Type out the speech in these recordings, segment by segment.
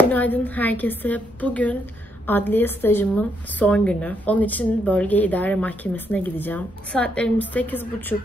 Günaydın herkese. Bugün adliye stajımın son günü. Onun için bölge idare mahkemesine gideceğim. Saatlerimiz 8.30.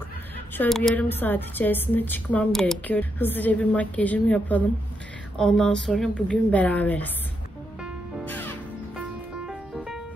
Şöyle bir yarım saat içerisinde çıkmam gerekiyor. Hızlıca bir makyajımı yapalım. Ondan sonra bugün beraberiz.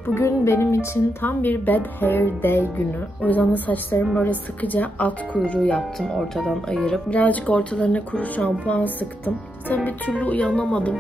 Bugün benim için tam bir bad hair day günü. O yüzden de saçlarımı böyle sıkıca at kuyruğu yaptım ortadan ayırıp. Birazcık ortalarına kuru şampuan sıktım. Sen bir türlü uyanamadım.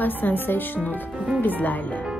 Ve Sensational bugün bizlerle.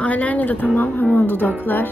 Eyeliner de tamam. Hemen dudaklar.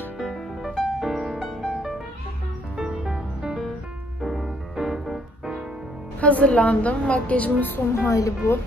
Hazırlandım. Makyajımın son hali bu.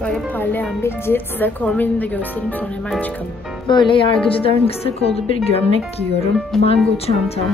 Böyle parlayan bir cilt. Size kombinini de göstereyim sonra hemen çıkalım. Böyle yargıcıdan kısa kollu bir gömlek giyiyorum. Mango çantam.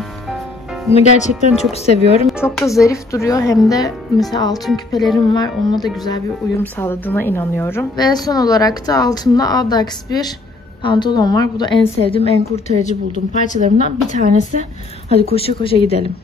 Bunu gerçekten çok seviyorum. Çok da zarif duruyor. Hem de mesela altın küpelerim var. Onunla da güzel bir uyum sağladığına inanıyorum. Ve son olarak da altımda Adax bir pantolon var. Bu da en sevdiğim, en kurtarıcı bulduğum parçalarımdan bir tanesi. Hadi koşa koşa gidelim.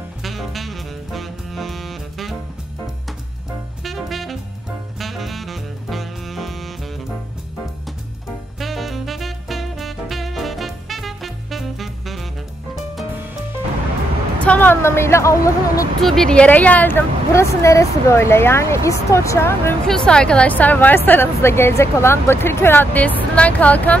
Bir yere geldim. Burası neresi böyle? Yani İstoç'a mümkünse arkadaşlar varsa aranızda gelecek olan Bakırköy Adliyesi'nden kalkan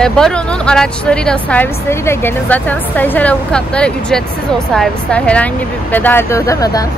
e, baronun araçlarıyla, servisleriyle gelin. Zaten stajyer avukatlara ücretsiz o servisler. Herhangi bir bedel de ödemeden.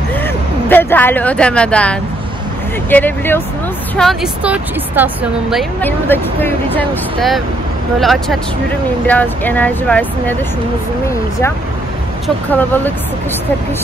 bedel ödemeden. Gelebiliyorsunuz. Şu an İstoç istasyonundayım. 20 dakika yürüyeceğim işte. Böyle aç aç yürümeyeyim birazcık enerji versin diye de şu muzumu yiyeceğim. Çok kalabalık, sıkış tepiş,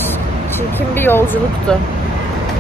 çirkin bir yolculuktu.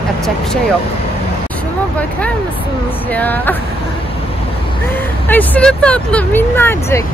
Yapacak bir şey yok. Şuna bakar mısınız ya? Aşırı tatlı, minnacık.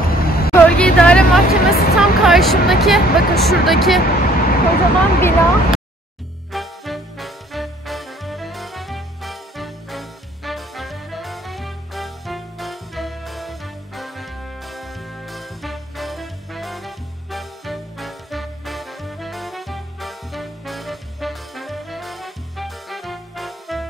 Bölge İdare Mahkemesi tam karşımdaki, bakın şuradaki kocaman bina.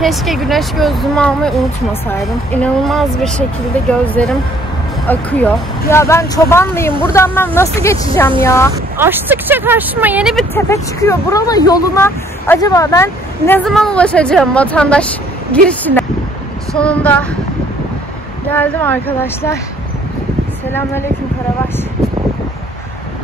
Keşke güneş gözlüğümü almayı unutmasaydım. İnanılmaz bir şekilde gözlerim akıyor. Ya ben çoban mıyım? Buradan ben nasıl geçeceğim ya? Açtıkça karşıma yeni bir tepe çıkıyor. Buranın yoluna acaba ben ne zaman ulaşacağım vatandaş girişine? Sonunda geldim arkadaşlar. Selamünaleyküm Karabaş.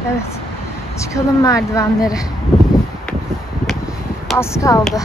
Evet. Çıkalım merdivenleri. Az kaldı.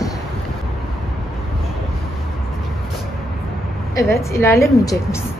Evet, ilerlemeyecek misin?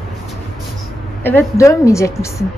Evet, dönmeyecek misin?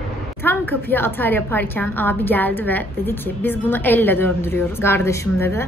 Tam kapıya atar yaparken abi geldi ve dedi ki biz bunu elle döndürüyoruz kardeşim dedi.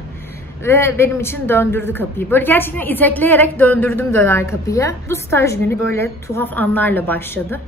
Ve benim için döndürdü kapıyı. Böyle gerçekten itekleyerek döndürdüm döner kapıyı. Bu staj günü böyle tuhaf anlarla başladı.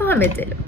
Devam edelim.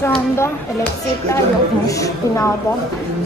Şu anda elektrikler yokmuş binada.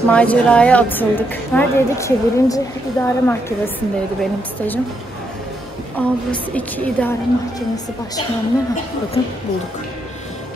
Maceraya atıldık. Neredeydi ki? Birinci idare mahkemesindeydi benim stajım. Aa burası iki idare mahkemesi başkanlığı. Bakın bulduk.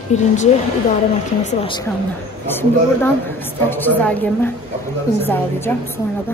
Birinci idare mahkemesi başkanlığı. Şimdi buradan staj çizelgemi imzalayacağım. Sonra da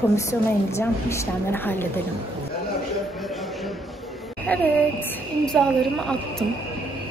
komisyona ineceğim. İşlemleri halledelim. Evet, imzalarımı attım.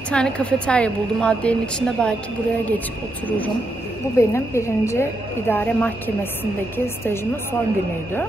Tane kafeterya buldum. Adliyenin içinde belki buraya geçip otururum. Bu benim birinci idare mahkemesindeki stajımın son günüydü.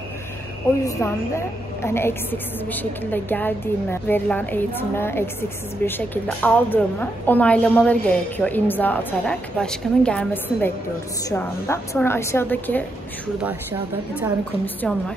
O yüzden de hani eksiksiz bir şekilde geldiğimi, verilen eğitimi eksiksiz bir şekilde aldığımı onaylamaları gerekiyor imza atarak. Başkanın gelmesini bekliyoruz şu anda. Sonra aşağıdaki, şurada aşağıda bir tane komisyon var.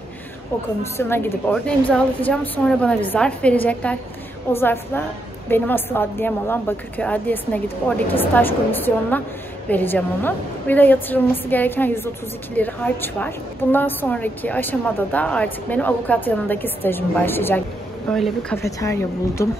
O komisyona gidip orada imzalatacağım. Sonra bana bir zarf verecekler. O zarfla benim asıl adliyem olan Bakırköy Adliyesi'ne gidip oradaki staj komisyonuna vereceğim onu. Bir de yatırılması gereken 132 lira harç var. Bundan sonraki aşamada da artık benim avukat yanındaki stajım başlayacak. Böyle bir kafeterya buldum.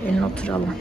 Gelin oturalım.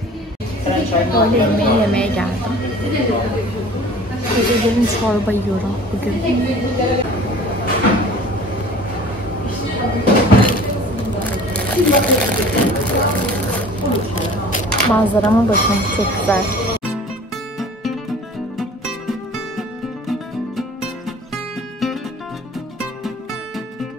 Böyle yemeği yemeye geldim. Gece gelin çorba yiyorum bugün. Manzarama bakın çok güzel.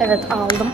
Evet aldım.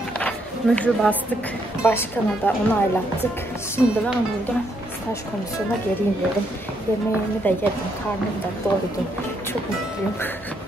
Mührü bastık. Başkana da onaylattık. Şimdi ben burada staj komisyona geri iniyorum. Yemeğimi de yedim. Karnım da doydu. Çok mutluyum.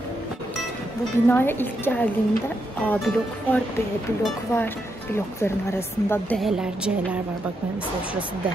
Bu binaya ilk geldiğimde A blok var, B blok var. Blokların arasında D'ler, C'ler var. Bak mesela şurası D.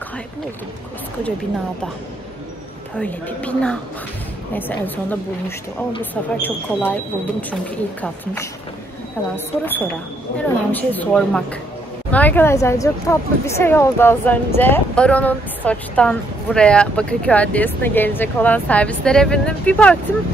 Kayboldum koskoca binada. Böyle bir bina. Neyse en sonunda bulmuştum. Ama bu sefer çok kolay buldum çünkü ilk atmış. Hemen soru sora. En önemli şey sormak. Arkadaşlar çok tatlı bir şey oldu az önce. Baron'un Soç'tan buraya Bakırköy Adliyesi'ne gelecek olan servislere bindim. Bir baktım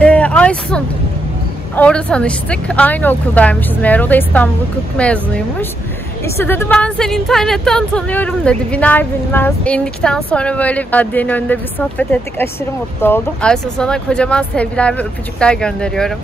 e, Aysun. Orada tanıştık. Aynı okuldaymışız meğer. O da İstanbul Hukuk mezunuymuş. İşte dedi ben seni internetten tanıyorum dedi. Biner binmez. İndikten sonra böyle adliyenin önünde bir sohbet ettik. Aşırı mutlu oldum. Aysun sana kocaman sevgiler ve öpücükler gönderiyorum.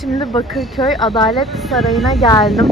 Şimdi Bakırköy Adalet Sarayı'na geldim.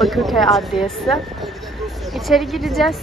Bakırköy Adliyesi. İçeri gireceğiz.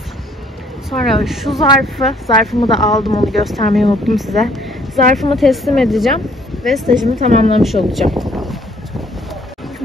Sonra şu zarfı, zarfımı da aldım onu göstermeyi unuttum size. Zarfımı teslim edeceğim ve stajımı tamamlamış olacağım.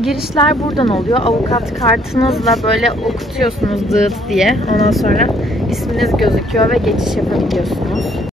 Girişler buradan oluyor. Avukat kartınızla böyle okutuyorsunuz dıt diye. Ondan sonra isminiz gözüküyor ve geçiş yapabiliyorsunuz.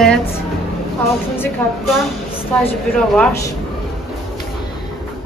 Evet. 6. katta staj büro var.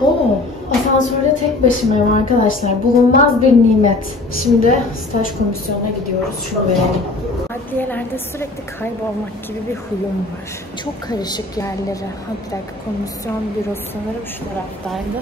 Oo, asansörde tek başımayım arkadaşlar. Bulunmaz bir nimet. Şimdi staj komisyonuna gidiyoruz. Şunu verelim. Adliyelerde sürekli kaybolmak gibi bir huyum var. Çok karışık yerleri. Ha bir dakika komisyon bürosu sanırım şu taraftaydı.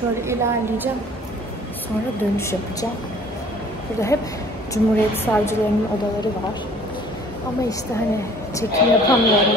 Şöyle ilerleyeceğim. Sonra dönüş yapacağım. Burada hep Cumhuriyet savcılarının odaları var. Ama işte hani çekim yapamıyorum.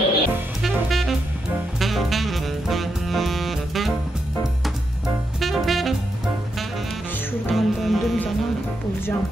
Şuradan döndüğüm zaman bulacağım.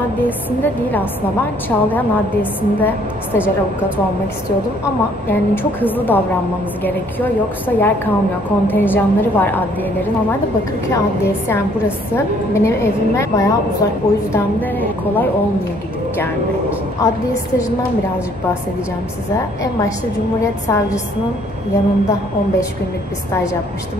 Adliyesi'nde değil aslında. Ben Çağlayan Adliyesi'nde stajyer avukat olmak istiyordum ama yani çok hızlı davranmanız gerekiyor. Yoksa yer kalmıyor. Kontenjanları var adliyelerin. Normalde Bakırköy Adliyesi yani burası benim evime bayağı uzak. O yüzden de kolay olmuyor gidip gelmek. Adliye stajından birazcık bahsedeceğim size. En başta Cumhuriyet Savcısının yanında 15 günlük bir staj yapmıştım.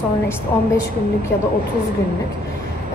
Sonra işte 15 günlük ya da 30 günlük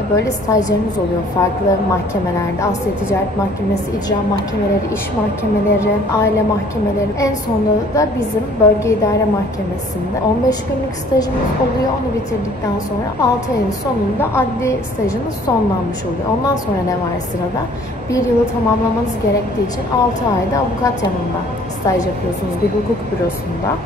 böyle stajlarınız oluyor farklı mahkemelerde. Asya Ticaret Mahkemesi, icra mahkemeleri, iş mahkemeleri, aile mahkemeleri. En sonunda da bizim bölge idare mahkemesinde 15 günlük stajımız oluyor. Onu bitirdikten sonra 6 ayın sonunda adli stajınız sonlanmış oluyor. Ondan sonra ne var sırada? Bir yılı tamamlamanız gerektiği için 6 ayda avukat yanında staj yapıyorsunuz bir hukuk bürosunda.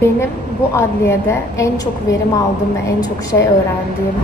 Benim bu adliyede en çok verim aldığım ve en çok şey öğrendiğim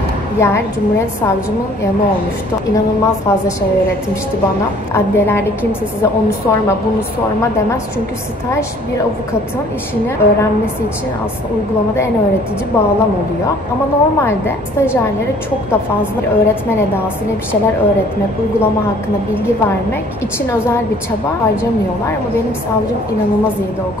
yer Cumhuriyet Savcı savcımın yanı olmuştu. İnanılmaz fazla şey öğretmişti bana. Adliyelerde kimse size onu sorma, bunu sorma demez. Çünkü staj bir avukatın işini öğrenmesi için aslında uygulamada en öğretici bağlam oluyor. Ama normalde stajyerlere çok da fazla öğretmen edasıyla bir şeyler öğretmek, uygulama hakkında bilgi vermek için özel bir çaba harcamıyorlar. Ama benim savcım inanılmaz iyiydi o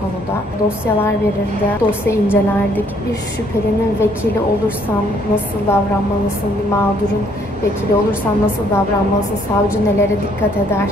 konuda. Dosyalar verirdi, dosya incelerdik. Bir şüphelinin vekili olursam nasıl davranmalısın, bir mağdurun vekili olursan nasıl davranmalısın, savcı nelere dikkat eder,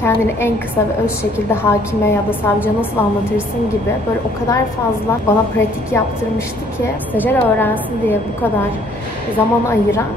kendini en kısa ve öz şekilde hakime ya da savcıya nasıl anlatırsın gibi böyle o kadar fazla bana pratik yaptırmıştı ki stajyer öğrensin diye bu kadar zaman ayıran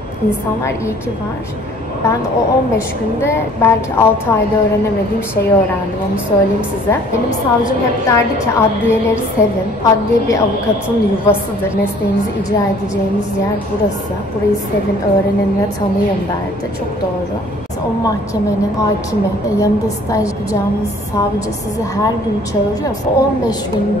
insanlar iyi ki var. Ben o 15 günde belki 6 ayda öğrenemediğim şeyi öğrendim. Onu söyleyeyim size. Benim savcım hep derdi ki adliyeleri sevin. Adliye bir avukatın yuvasıdır. Mesleğinizi icra edeceğiniz yer burası. Burayı sevin, öğrenin ve tanıyın derdi. Çok doğru. O mahkemenin hakimi, yanında staj yapacağınız savcı sizi her gün çağırıyorsa 15 gün,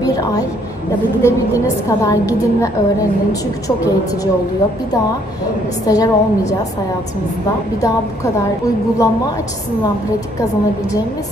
bir ay ya da gidebildiğiniz kadar gidin ve öğrenin. Çünkü çok eğitici oluyor. Bir daha stajyer olmayacağız hayatımızda. Bir daha bu kadar uygulama açısından pratik kazanabileceğimiz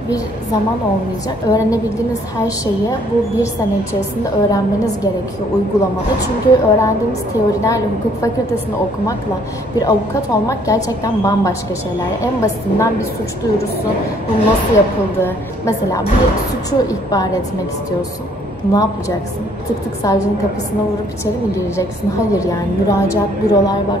bir zaman olmayacak. Öğrenebildiğiniz her şeyi bu bir sene içerisinde öğrenmeniz gerekiyor uygulamada. Çünkü öğrendiğimiz teorilerle hukuk fakültesinde okumakla bir avukat olmak gerçekten bambaşka şeyler. En basitinden bir suç duyurusu, bu nasıl yapıldı. Mesela bir suçu ihbar etmek istiyorsun ne yapacaksın? Tık tık savcının kapısına vurup içeri mi gireceksin? Hayır yani müracaat bürolar var,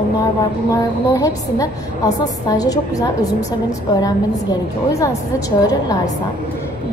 onlar var, bunlar var. Bunların hepsini aslında stajda çok güzel özümsemeniz, öğrenmeniz gerekiyor. O yüzden size çağırırlarsa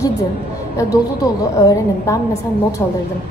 gidin ve dolu dolu öğrenin. Ben mesela not alırdım.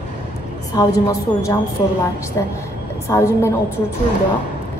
Savcıma soracağım sorular. İşte savcım beni oturturdu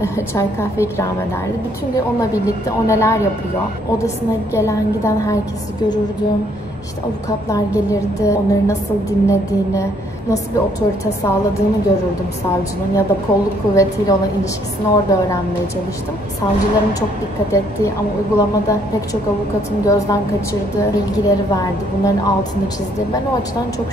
çay kahve ikram ederdi. Bütün gün onunla birlikte o neler yapıyor. Odasına gelen giden herkesi görürdüm. İşte avukatlar gelirdi, onları nasıl dinlediğini, nasıl bir otorite sağladığını görürdüm savcının ya da kolluk kuvvetiyle olan ilişkisini orada öğrenmeye çalıştım. Savcıların çok dikkat ettiği ama uygulamada pek çok avukatın gözden kaçırdığı bilgileri verdi. Bunların altını çizdi. Ben o açıdan çok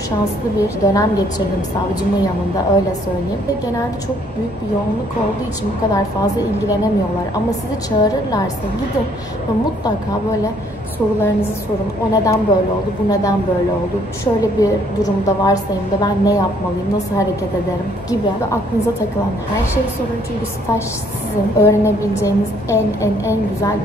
şanslı bir dönem geçirdim savcımın yanında öyle söyleyeyim. Ve genelde çok büyük bir yoğunluk olduğu için bu kadar fazla ilgilenemiyorlar. Ama sizi çağırırlarsa gidin ve mutlaka böyle sorularınızı sorun. O neden böyle oldu? Bu neden böyle oldu? Şöyle bir durumda varsayım da ben ne yapmalıyım? Nasıl hareket ederim? Gibi ve aklınıza takılan her şeyi sorun. Çünkü staj sizin öğrenebileceğiniz en en en güzel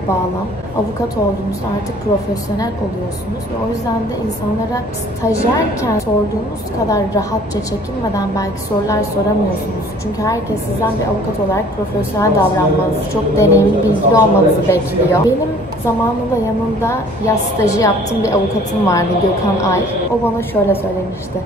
bağlam. Avukat olduğunuzda artık profesyonel oluyorsunuz ve o yüzden de insanlara stajyerken sorduğunuz kadar rahatça çekinmeden belki sorular soramıyorsunuz. Çünkü herkes sizden bir avukat olarak profesyonel davranmanızı, çok deneyimli, bilgili olmanızı bekliyor. Benim zamanında yanında yaz stajı yaptığım bir avukatım vardı Gökhan Ay. O bana şöyle söylemişti.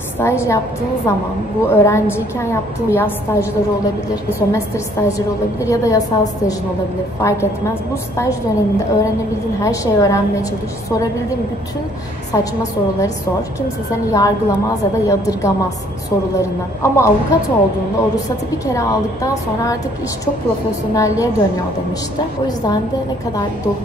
Staj yaptığın zaman bu öğrenciyken yaptığın yaz stajları olabilir, sömestr stajları olabilir ya da yasal stajın olabilir. Fark etmez. Bu staj döneminde öğrenebildiğin her şeyi öğrenmeye çalış. Sorabildiğin bütün saçma soruları sor. Kimse seni yargılamaz ya da yadırgamaz sorularını. Ama avukat olduğunda o ruhsatı bir kere aldıktan sonra artık iş çok profesyonelliğe dönüyor demişti. O yüzden de ne kadar dolu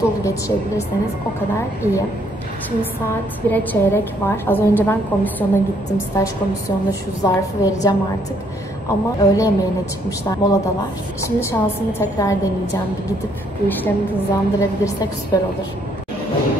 dolu geçirebilirseniz o kadar iyi. Şimdi saat 1'e çeyrek var. Az önce ben komisyona gittim. Staj komisyonuna şu zarfı vereceğim artık. Ama öğle yemeğine çıkmışlar. Moladalar. Şimdi şansımı tekrar deneyeceğim. Bir gidip bu işlemi hızlandırabilirsek süper olur.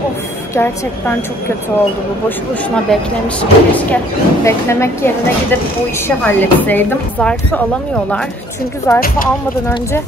Of gerçekten çok kötü oldu bu. Boşu boşuna beklemişim. Keşke beklemek yerine gidip bu işi halletseydim. Zarfı alamıyorlar. Çünkü zarfı almadan önce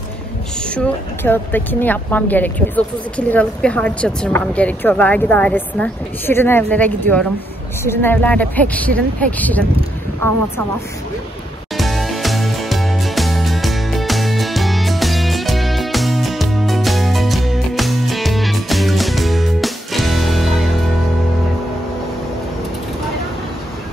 şu kağıttakini yapmam gerekiyor. 132 liralık bir harç yatırmam gerekiyor vergi dairesine. Şirin evlere gidiyorum. Şirin evler de pek şirin pek şirin. Anlatamam.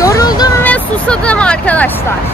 Yoruldum ve susadım arkadaşlar.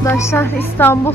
Arkadaşlar İstanbul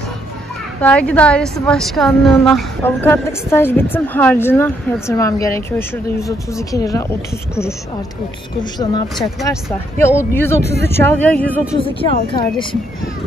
Vergi Dairesi Başkanlığı'na avukatlık staj bitim harcını yatırmam gerekiyor. Şurada 132 lira 30 kuruş. Artık 30 kuruşla ne yapacaklarsa. Ya o 133 al ya 132 al kardeşim.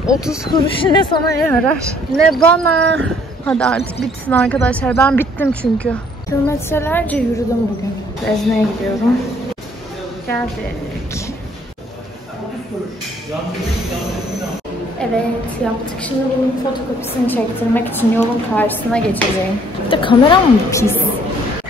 30 kuruş ne sana yarar ne bana. Hadi artık bitsin arkadaşlar. Ben bittim çünkü. Kilometrelerce yürüdüm bugün. Ezne'ye gidiyorum. Geldik. Evet yaptık. Şimdi bunun fotokopisini çektirmek için yolun karşısına geçeceğim. Bir de kameram mı pis?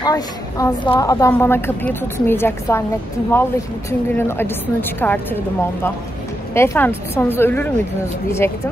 Ay az daha adam bana kapıyı tutmayacak zannettim. Vallahi bütün günün acısını çıkartırdım onda. Beyefendi tutsanız ölür müydünüz diyecektim.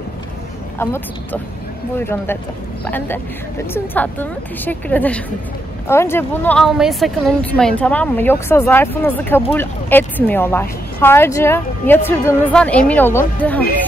Ama tuttu. Buyurun dedi. Ben de bütün tatlımı teşekkür ederim. Önce bunu almayı sakın unutmayın tamam mı? Yoksa zarfınızı kabul etmiyorlar. Harcı yatırdığınızdan emin olun.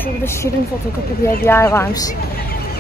Şurada şirin fotokopi diye bir yer varmış.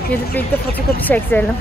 Gidip birlikte fotokopi çektirelim.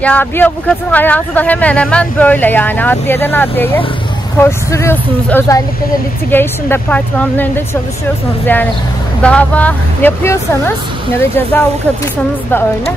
Ya bir avukatın hayatı da hemen hemen böyle yani. Adliyeden adliyeye koşturuyorsunuz. Özellikle de litigation departmanlarında çalışıyorsunuz. Yani dava yapıyorsanız ya da ceza avukatıysanız da öyle.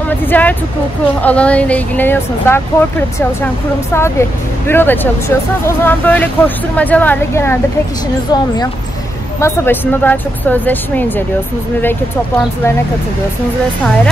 Ama ticaret hukuku alanıyla ilgileniyorsanız, daha corporate çalışan kurumsal bir büroda çalışıyorsanız o zaman böyle koşturmacalarla genelde pek işiniz olmuyor. Masa başında daha çok sözleşme inceliyorsunuz, müvekkil toplantılarına katılıyorsunuz vesaire.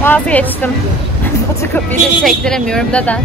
Vazgeçtim. Fotokopiyi de çektiremiyorum. Neden?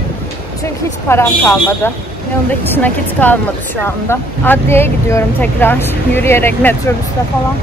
Çünkü hiç param kalmadı. Yanımda hiç nakit kalmadı şu anda. Adliyeye gidiyorum tekrar yürüyerek metrobüste falan.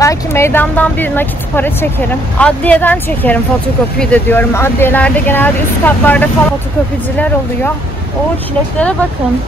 Belki meydandan bir nakit para çekerim. Adliyeden çekerim fotokopiyi de diyorum. Adliyelerde genelde üst katlarda falan fotokopiciler oluyor. O çileklere bakın.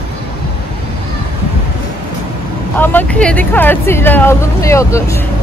Ama kredi kartıyla alınmıyordur.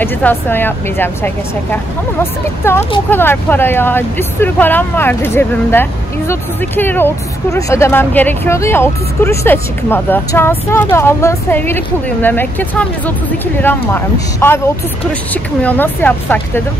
Acitasyon yapmayacağım şaka şaka. Ama nasıl bitti abi o kadar para ya? Bir sürü param vardı cebimde. 132 lira 30 kuruş ödemem gerekiyordu ya 30 kuruş da çıkmadı. Şansıma da Allah'ın sevgili kuluyum demek ki tam 132 liram varmış. Abi 30 kuruş çıkmıyor nasıl yapsak dedim.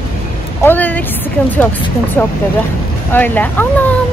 O dedi ki sıkıntı yok sıkıntı yok dedi. Öyle. Anam.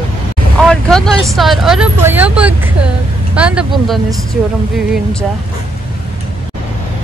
Arkadaşlar arabaya bakın. Ben de bundan istiyorum büyüyünce.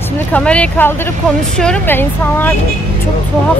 Şimdi kamerayı kaldırıp konuşuyorum ya insanlar çok tuhaf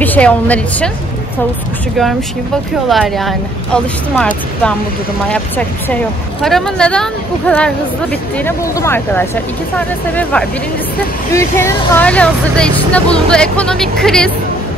bir şey onlar için. Tavus kuşu görmüş gibi bakıyorlar yani. Alıştım artık ben bu duruma. Yapacak bir şey yok. Paramın neden bu kadar hızlı bittiğini buldum arkadaşlar. İki tane sebep var. Birincisi ülkenin hali hazırda içinde bulunduğu ekonomik kriz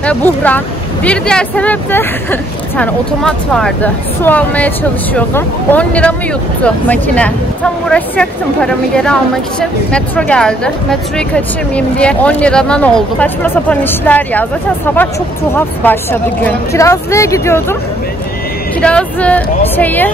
ve buhran. Bir diğer sebep de tane otomat vardı. Su almaya çalışıyordum. 10 liramı yuttu makine. Tam uğraşacaktım paramı geri almak için. Metro geldi. Metroyu kaçırmayayım diye 10 liradan oldu. Saçma sapan işler ya. Zaten sabah çok tuhaf başladı gün. Kirazlı'ya gidiyordum. Kirazlı şeyi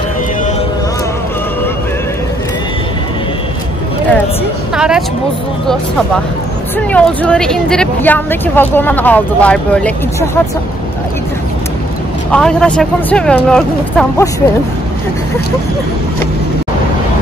Evet. Araç bozuldu sabah. Bütün yolcuları indirip yandaki vagona aldılar böyle. İki hat... Arkadaşlar konuşamıyorum yorgunluktan. Boş verin.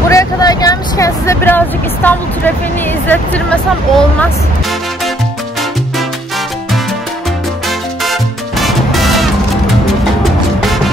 Buraya kadar gelmişken size birazcık İstanbul trafiğini izlettirmesem olmaz.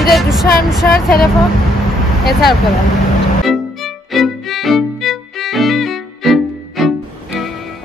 Bir de düşer müşer telefon. Yeter bu kadar.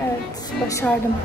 Evet, başardım.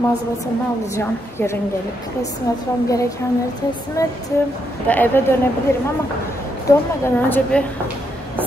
Mazbatamı alacağım yarın gelip. Teslim etmem gerekenleri teslim ettim. Da eve dönebilirim ama dönmeden önce bir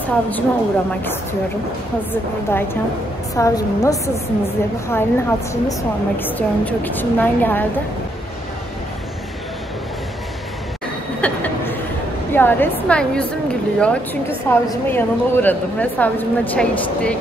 savcıma uğramak istiyorum. Hazır buradayken. Savcım nasılsınız diye bir halini hatırını sormak istiyorum. Çok içimden geldi. Ya resmen yüzüm gülüyor. Çünkü savcımın yanına uğradım ve savcımla çay içtik,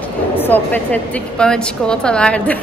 sohbet ettik, bana çikolata verdi.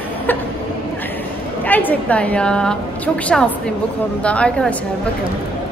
Gerçekten ya. Çok şanslıyım bu konuda. Arkadaşlar bakın.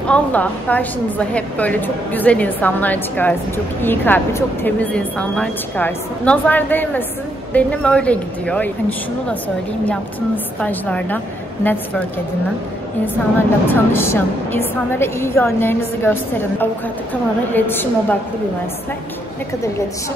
Allah karşınıza hep böyle çok güzel insanlar çıkarsın. Çok iyi kalpli, çok temiz insanlar çıkarsın. Nazar değmesin. Benim öyle gidiyor. Hani şunu da söyleyeyim. Yaptığınız stajlarda network edinin. İnsanlarla tanışın. İnsanlara iyi yönlerinizi gösterin. Avukatlık tamamen iletişim odaklı bir meslek. Ne kadar iletişim,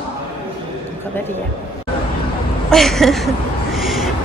bu kadar iyi.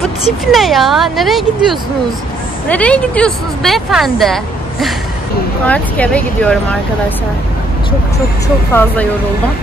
Bu tip ne ya? Nereye gidiyorsunuz? Nereye gidiyorsunuz beyefendi? Artık eve gidiyorum arkadaşlar. Çok çok çok fazla yoruldum.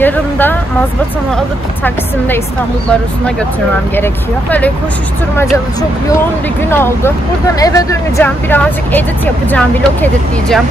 Yarın da mazbatamı alıp Taksim'de İstanbul Barosu'na götürmem gerekiyor. Böyle koşuşturmacalı çok yoğun bir gün oldu. Buradan eve döneceğim. Birazcık edit yapacağım. Vlog editleyeceğim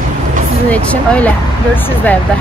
sizin için. Öyle. Görüşürüz evde.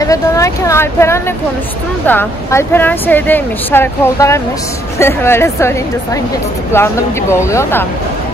Eve dönerken Alperen'le konuştum da Alperen şeydeymiş, karakoldaymış. Böyle söyleyince sanki tutuklandım gibi oluyor da.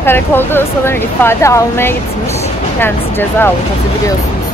Karakolda da sanırım ifade almaya gitmiş. Kendisi ceza avukatı biliyorsunuz.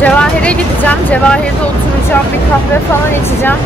Cevahir'e gideceğim. Cevahir'de oturacağım. Bir kahve falan içeceğim.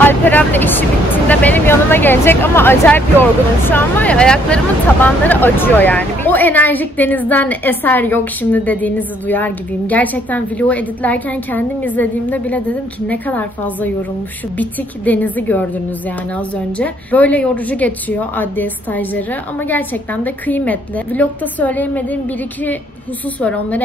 Alperem de işi bittiğinde benim yanıma gelecek ama acayip yorgunum şu an var ya ayaklarımın tabanları acıyor yani. O enerjik denizden eser yok şimdi dediğinizi duyar gibiyim. Gerçekten vlogu editlerken kendim izlediğimde bile dedim ki ne kadar fazla yorulmuş. Bitik denizi gördünüz yani az önce. Böyle yorucu geçiyor adliye stajları ama gerçekten de kıymetli. Vlogda söyleyemediğim bir iki husus var onları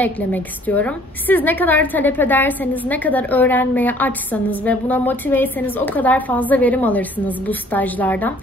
eklemek istiyorum. Siz ne kadar talep ederseniz, ne kadar öğrenmeye açsanız ve buna motiveyseniz o kadar fazla verim alırsınız bu stajlardan.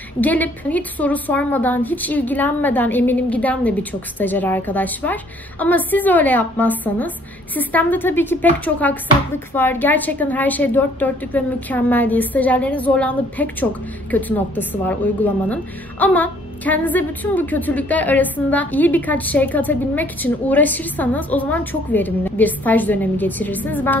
Gelip hiç soru sormadan, hiç ilgilenmeden eminim giden de birçok stajyer arkadaş var. Ama siz öyle yapmazsanız sistemde tabii ki pek çok aksaklık var. Gerçekten her şey dört dörtlük ve mükemmel değil. Stajyerlerin zorlandığı pek çok kötü noktası var uygulamanın. Ama kendinize bütün bu kötülükler arasında iyi birkaç şey katabilmek için uğraşırsanız o zaman çok verimli bir staj dönemi geçirirsiniz. Ben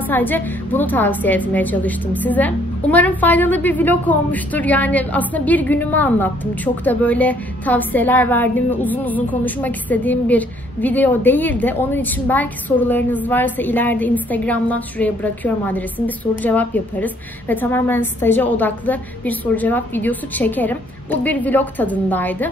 sadece bunu tavsiye etmeye çalıştım size. Umarım faydalı bir vlog olmuştur. Yani aslında bir günümü anlattım. Çok da böyle tavsiyeler verdiğim ve uzun uzun konuşmak istediğim bir video değildi. Onun için belki sorularınız varsa ileride Instagram'dan şuraya bırakıyorum adresimi. Bir soru cevap yaparız. Ve tamamen staja odaklı bir soru cevap videosu çekerim. Bu bir vlog tadındaydı.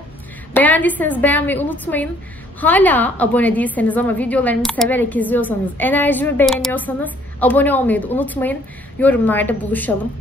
Beğendiyseniz beğenmeyi unutmayın. Hala abone değilseniz ama videolarımı severek izliyorsanız, enerjimi beğeniyorsanız abone olmayı da unutmayın. Yorumlarda buluşalım.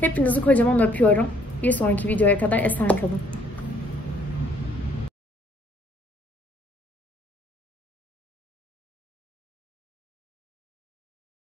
Hepinizi kocaman öpüyorum. Bir sonraki videoya kadar esen kalın.